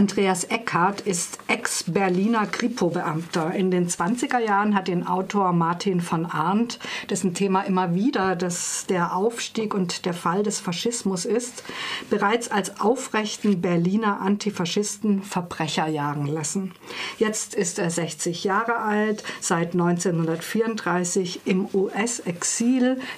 Andreas Eckhardt ist Ex-Berliner Kripo-Beamter. In den 20er Jahren hat den Autor Martin von Arndt, dessen Thema immer wieder das, der Aufstieg und der Fall des Faschismus ist, bereits als aufrechten Berliner Antifaschisten Verbrecher jagen lassen. Jetzt ist er 60 Jahre alt, seit 1934 im US-Exil,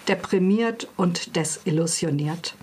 deprimiert und desillusioniert.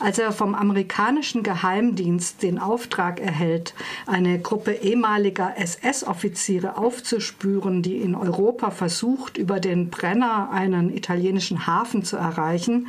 Als er vom amerikanischen Geheimdienst den Auftrag erhält, eine Gruppe ehemaliger SS-Offiziere aufzuspüren, die in Europa versucht, über den Brenner einen italienischen Hafen zu erreichen,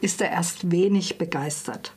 ist er erst wenig begeistert.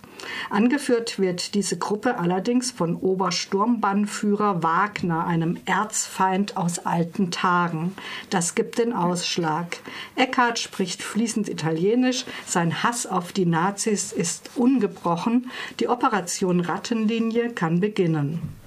Angeführt wird diese Gruppe allerdings von Obersturmbannführer Wagner, einem Erzfeind aus alten Tagen. Das gibt den Ausschlag. Eckhart spricht fließend Italienisch, sein Hass auf die Nazis ist ungebrochen, die Operation Rattenlinie kann beginnen.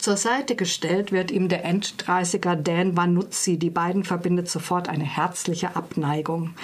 Zur Seite gestellt wird ihm der Enddreißiger Dan Vanuzzi. Die beiden verbindet sofort eine herzliche Abneigung.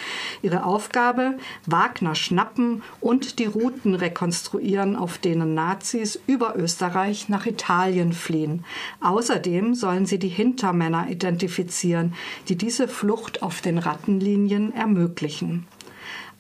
Ihre Aufgabe, Wagner schnappen und die Routen rekonstruieren, auf denen Nazis über Österreich nach Italien fliehen. Außerdem sollen sie die Hintermänner identifizieren, die diese Flucht auf den Rattenlinien ermöglichen.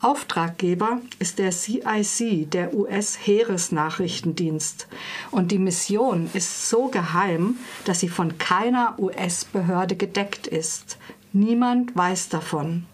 Auftraggeber ist der CIC, der US-Heeresnachrichtendienst. Und die Mission ist so geheim, dass sie von keiner US-Behörde gedeckt ist. Niemand weiß davon.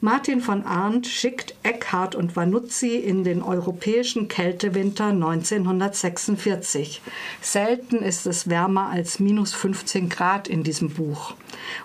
Martin von Arndt schickt Eckhart und Vanuzzi in den europäischen Kältewinter 1946. Selten ist es wärmer als minus 15 Grad in diesem Buch.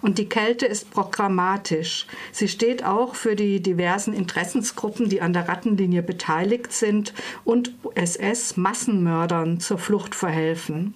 Und die Kälte ist programmatisch. Sie steht auch für die diversen Interessensgruppen, die an der Rattenlinie beteiligt sind und SS-Massenmördern zur Flucht verhelfen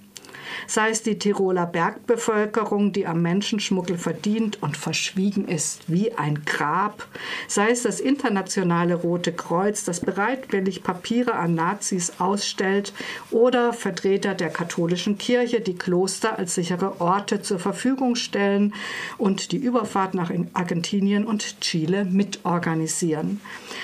sei es die Tiroler Bergbevölkerung, die am Menschenschmuggel verdient und verschwiegen ist wie ein Grab, sei es das internationale Rote Kreuz, das bereitwillig Papiere an Nazis ausstellt, oder Vertreter der katholischen Kirche, die Kloster als sichere Orte zur Verfügung stellen und die Überfahrt nach Argentinien und Chile mitorganisieren.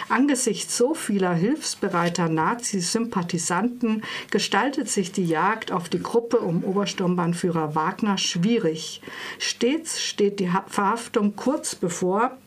Angesichts so vieler hilfsbereiter Nazi-Sympathisanten gestaltet sich die Jagd auf die Gruppe um Obersturmbannführer Wagner schwierig. Stets steht die Verhaftung kurz bevor,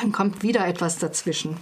dann kommt wieder etwas dazwischen.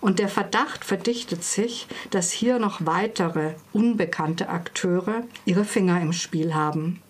Und der Verdacht verdichtet sich, dass hier noch weitere unbekannte Akteure ihre Finger im Spiel haben.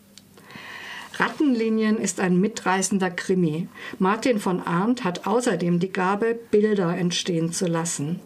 Rattenlinien ist ein mitreißender Krimi. Martin von Arndt hat außerdem die Gabe, Bilder entstehen zu lassen.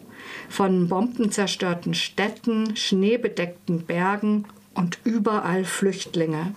Von bombenzerstörten Städten, schneebedeckten Bergen und überall Flüchtlinge.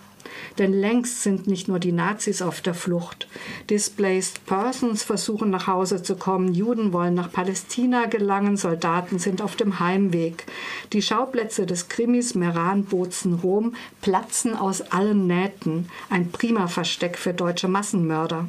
Denn längst sind nicht nur die Nazis auf der Flucht. Displaced Persons versuchen nach Hause zu kommen, Juden wollen nach Palästina gelangen, Soldaten sind auf dem Heimweg. Die Schauplätze des Krimis Meran, Bozen, Rom platzen aus allen Nähten. Ein prima Versteck für deutsche Massenmörder.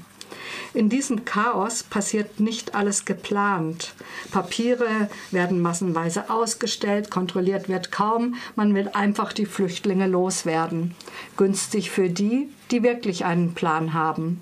In diesem Chaos passiert nicht alles geplant. Papiere werden massenweise ausgestellt, kontrolliert wird kaum, man will einfach die Flüchtlinge loswerden. Günstig für die, die wirklich einen Plan haben.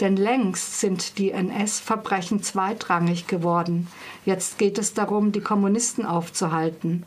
Denn längst sind die NS-Verbrechen zweitrangig geworden. Jetzt geht es darum, die Kommunisten aufzuhalten.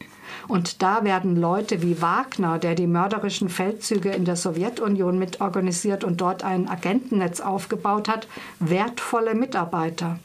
Und da werden Leute wie Wagner, der die mörderischen Feldzüge in der Sowjetunion mitorganisiert und dort ein Agentennetz aufgebaut hat, wertvolle Mitarbeiter.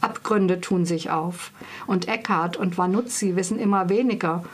Abgründe tun sich auf. Und Eckhart und Vanuzzi wissen immer weniger,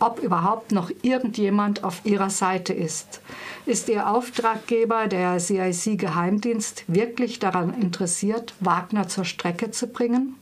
ob überhaupt noch irgendjemand auf ihrer Seite ist. Ist ihr Auftraggeber, der CIC-Geheimdienst, wirklich daran interessiert, Wagner zur Strecke zu bringen?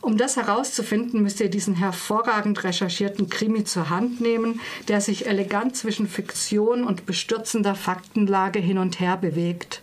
Um das herauszufinden, müsst ihr diesen hervorragend recherchierten Krimi zur Hand nehmen, der sich elegant zwischen Fiktion und bestürzender Faktenlage hin und her bewegt.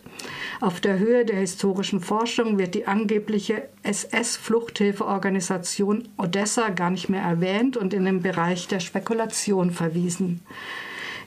Auf der Höhe der historischen Forschung wird die angebliche SS-Fluchthilfeorganisation Odessa gar nicht mehr erwähnt und in den Bereich der Spekulation verwiesen.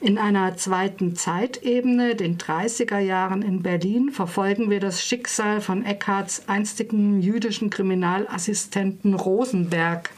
In einer zweiten Zeitebene, den 30er Jahren in Berlin, verfolgen wir das Schicksal von Eckharts einstigen jüdischen Kriminalassistenten Rosenberg.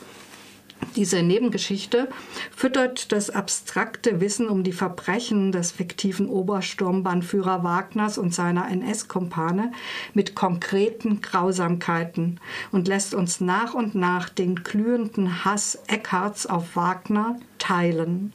Diese Nebengeschichte füttert das abstrakte Wissen um die Verbrechen des fiktiven Obersturmbannführer Wagners und seiner NS-Kompane mit konkreten Grausamkeiten und lässt uns nach und nach den glühenden Hass Eckharts auf Wagner teilen.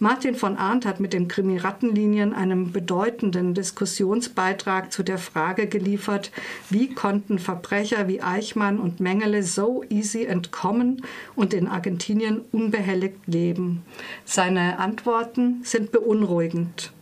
Martin von Arndt hat mit den Krimi-Rattenlinien einen bedeutenden Diskussionsbeitrag zu der Frage geliefert, wie konnten Verbrecher wie Eichmann und Mengele so easy entkommen und in Argentinien unbehelligt leben. Seine Antworten sind beunruhigend.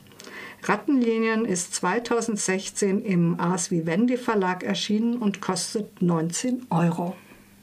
Rattenlinien ist 2016 im Ars Vivendi Verlag erschienen und kostet 19 Euro.